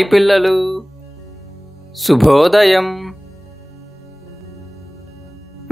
పిల్లలు శుభోదయం.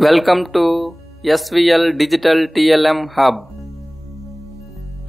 Welcome to SVL digital TLM hub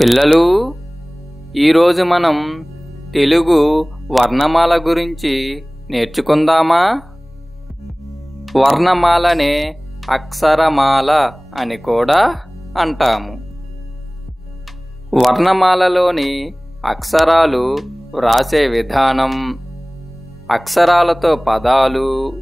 పిల్లలు ఈరోజు మనం తెలుగు వర్ణమాల గురించి నేర్చుకుందామా? వర్ణమాలనే అక్షరమాల అని కూడా అంటాము. వర్ణమాలలోని అక్షరాలు వ్రాసే విధానం అక్షరాలతో పదాలు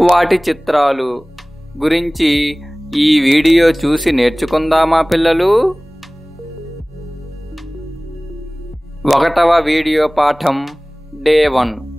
వాటి చిత్రాలు గురించి ఈ వీడియో చూసి నేర్చుకుందామా పిల్లలు? ఒకటవ వీడియో పాఠం డే వన్.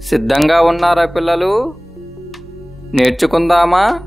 సిద్ధంగా ఉన్నారా పిల్లలు? నేర్చుకుందామా?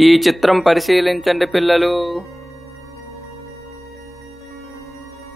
ఈ చిత్రం పరిశీలించండి పిల్లలు.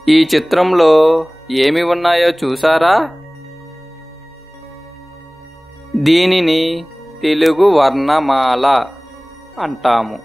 ఈ చిత్రంలో ఏమి ఉన్నాయో చూసారా? దీనిని తెలుగు వర్ణమాల అంటాము.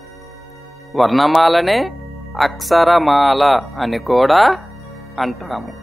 వర్ణమాలనే అక్షరమాల అని కూడా అంటాము.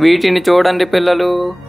వీటిని చూడండి పిల్లలు.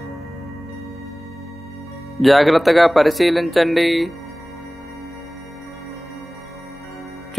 జాగ్రత్తగా పరిశీలించండి.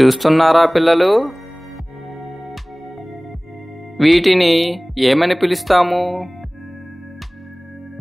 చూస్తున్నారా పిల్లలు? వీటిని ఏమని పిలుస్తాము?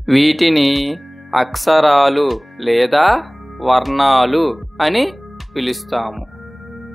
వీటిని అక్షరాలు లేదా వర్ణాలు అని పిలుస్తాము.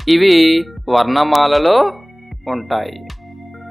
ఇవి వర్ణమాలలో ఉంటాయి.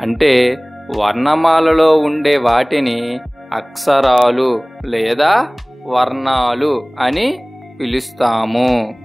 అంటే వర్ణమాలలో ఉండే వాటిని అక్షరాలు లేదా వర్ణాలు అని పిలుస్తాము.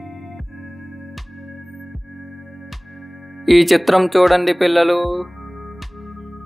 ఈ చిత్రం చూడండి పిల్లలు.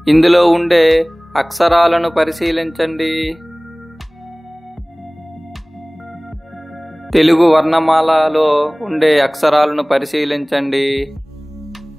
ఇందులో ఉండే అక్షరాలను పరిశీలించండి. తెలుగు వర్ణమాలలో ఉండే అక్షరాలను పరిశీలించండి.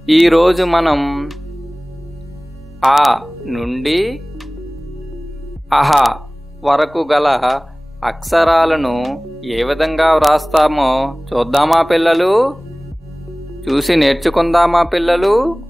ఈరోజు మనం ఆ నుండి అహ వరకు గల అక్షరాలను ఏ విధంగా వ్రాస్తామో చూద్దామా పిల్లలు? చూసి నేర్చుకుందామా పిల్లలు?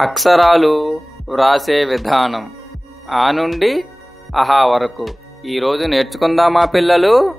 అక్షరాలు వ్రాసే విధానం ఆ నుండి అహా వరకు. ఈరోజు నేర్చుకుందామా పిల్లలు?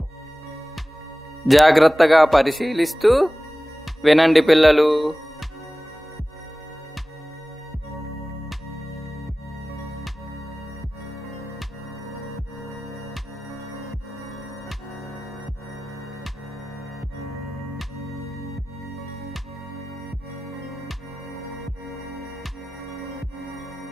జాగ్రత్తగా పరిశీలిస్తూ వినండి పిల్లలు.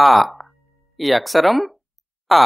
ఆ. ఈ అక్షరం ఆ.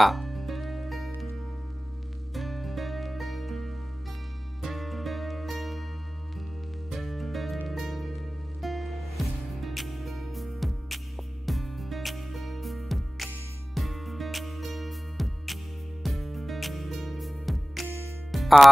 ఆ.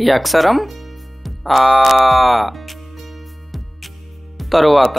ఈ అక్షరం ఆ. తరువాత.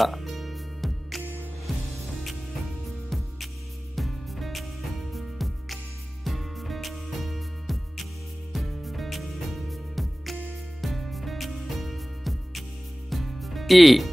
ఈ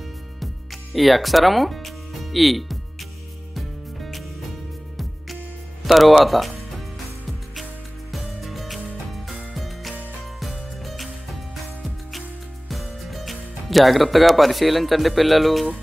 ఈ అక్షరము ఈ. తరువాత. జాగ్రత్తగా పరిశీలించండి పిల్లలు.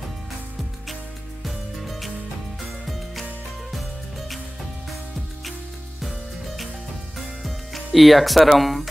ఈ అక్షరం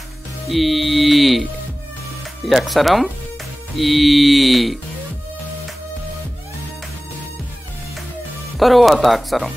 ఈ. ఈ అక్షరం ఈ తరువాత అక్షరం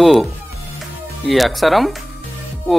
ఊ ఈ అక్షరం ఊ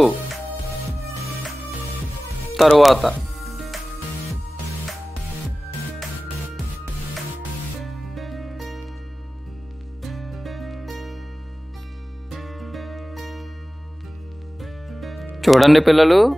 తరువాత చూడండి పిల్లలు.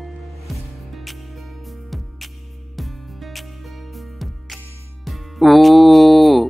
ఊ.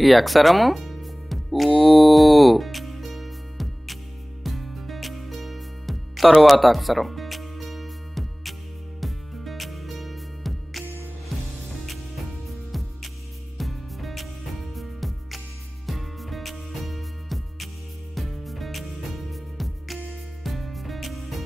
ఈ అక్షరము? ఊ. తరువాత అక్షరం.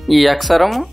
ఈ అక్షరం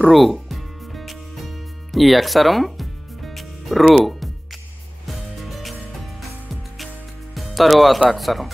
రు. ఈ అక్షరం రు. తరువాత అక్షరం.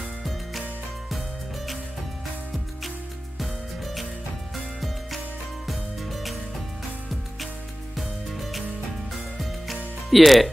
ఏ.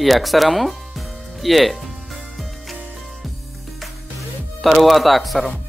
ఈ అక్షరము ఏ. తరువాత అక్షరం.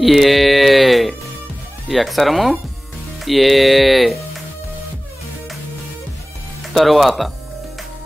ఏ. ఈ అక్షరము ఏ. తరువాత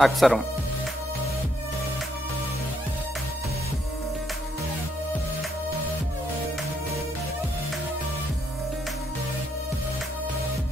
అక్షరం.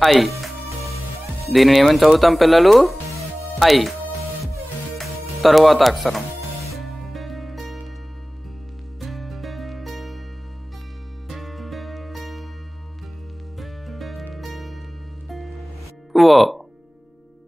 ఐ. దీనిని ఏమని చదువుతాం పిల్లలు? ఐ. తరువాత అక్షరం.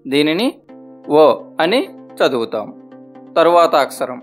దీనిని ఓ అని చదువుతాం. తరువాత అక్షరం.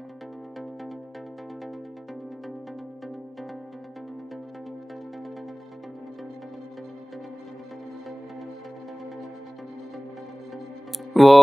ఓ.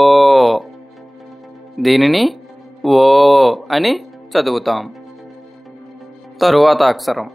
దీనిని ఓ అని చదువుతాం. తరువాత అక్షరం.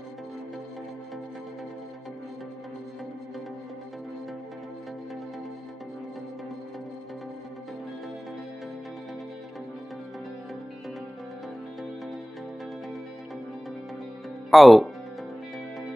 ఔ.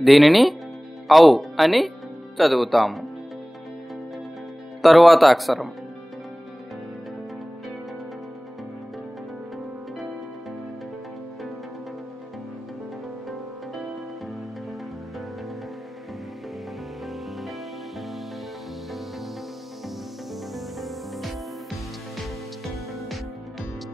దీనిని ఔ అని చదువుతాము. తరువాత అక్షరం.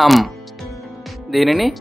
అమ్ దీనిని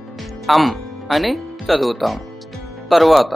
అమ్ అని చదువుతాం. తరువాత.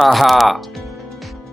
అహా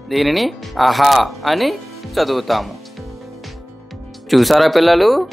దీనిని అహా అని చదువుతాము. చూసారా పిల్లలు?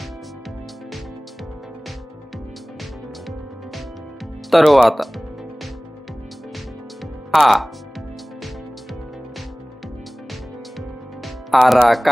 తరువాత. ఆ అరక.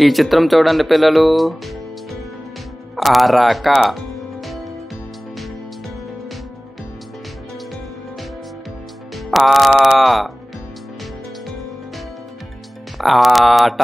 ఈ చిత్రం చూడండి పిల్లలు. అరక. ఆ. ఆట.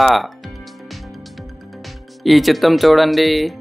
ఈ చిత్రం చూడండి.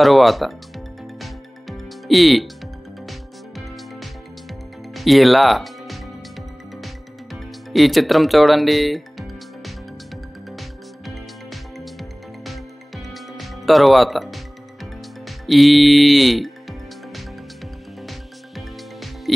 తరువాత ఈ ఇలా ఈ చిత్రం చూడండి. తరువాత ఈ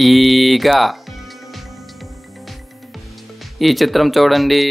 ఈగా ఈ చిత్రం చూడండి.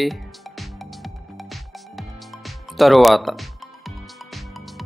తరువాత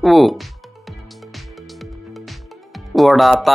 ఉ ఉడత.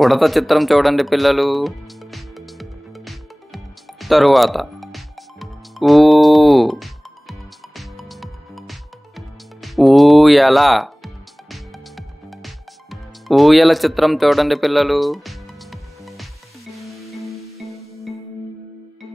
ఉడత చిత్రం చూడండి పిల్లలు. తరువాత. ఊ. ఊయల. ఊయల చిత్రం చూడండి పిల్లలు.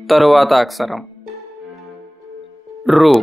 తరువాత అక్షరం. రు.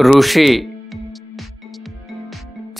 ఋషి.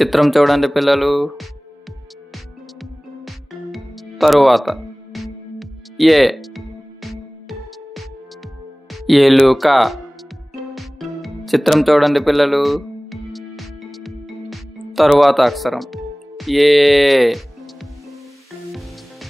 చిత్రం చూడండి పిల్లలు. తరువాత ఏ ఎలుక చిత్రం చూడండి పిల్లలు. తరువాత అక్షరం ఏ.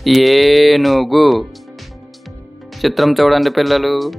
ఏనుగు. చిత్రం చూడండి పిల్లలు.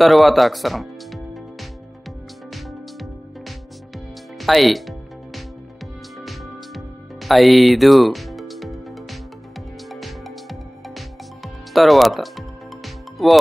తరువాత అక్షరం ఐ. ఐదు. తరువాత ఓ.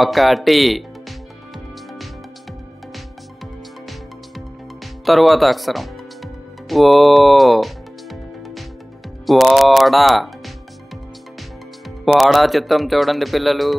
ఒకటి. తరువాత అక్షరం ఓ. ఓడ. వాడా చిత్రం చూడండి పిల్లలు.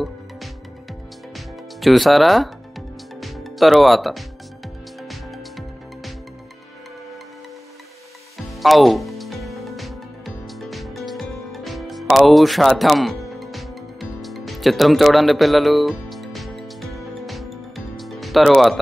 చూసారా? తరువాత ఔ. ఔషధం. చిత్రం చూడండి పిల్లలు. తరువాత.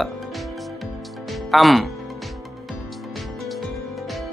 అం.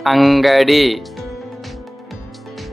అంగడి.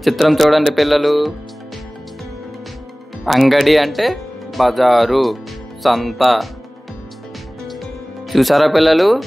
చిత్రం చూడండి పిల్లలు. అంగడి అంటే బజారు సంత. చూసారా పిల్లలు?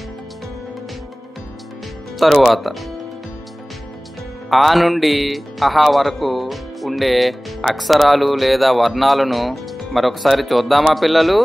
తరువాత. ఆ నుండి అహా వరకు ఉండే అక్షరాలు లేదా వర్ణాలను మరొకసారి చూద్దామా పిల్లలు?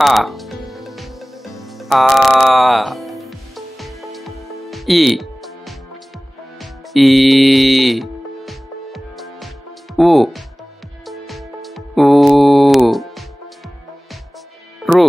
ఆ. ఆ. ఈ. ఈ. ఉ ఊ. రు.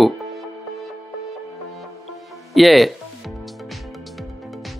ఏ.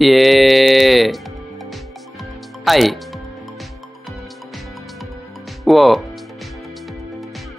ఏ. ఐ. ఓ.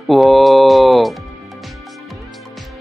ఓ.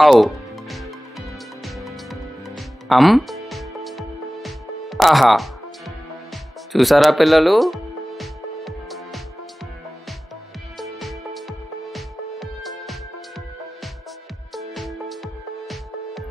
ఔ. అం. ఆహా. చూసారా పిల్లలు?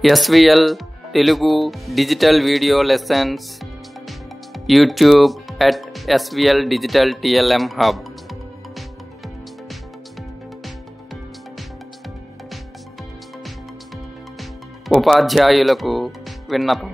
SVL Telugu digital video lessons YouTube at SVL digital TLM hub ఉపాధ్యాయులకు విన్నపం.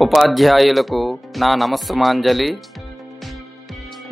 ఉపాధ్యాయులకు నా నమస్సుమాంజలి.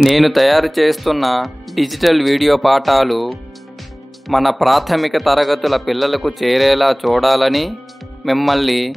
నేను తయారు చేస్తున్న డిజిటల్ వీడియో పాఠాలు మన ప్రాథమిక తరగతుల పిల్లలకు చేరేలా చూడాలని మిమ్మల్ని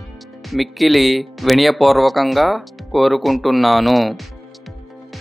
మిక్కిలి వినయపూర్వకంగా కోరుకుంటున్నాను.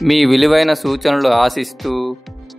మీ విలువైన సూచనలు ఆశిస్తూ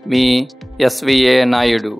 మీ ఎస్విఏ నాయుడు.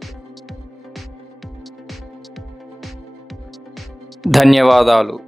ధన్యవాదాలు.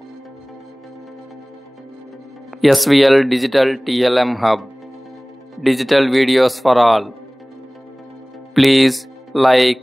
SVL digital TLM hub. Digital videos for all. Please like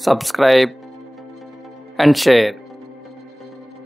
subscribe and share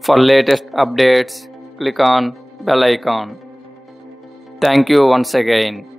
for latest updates click on bell icon. Thank you once again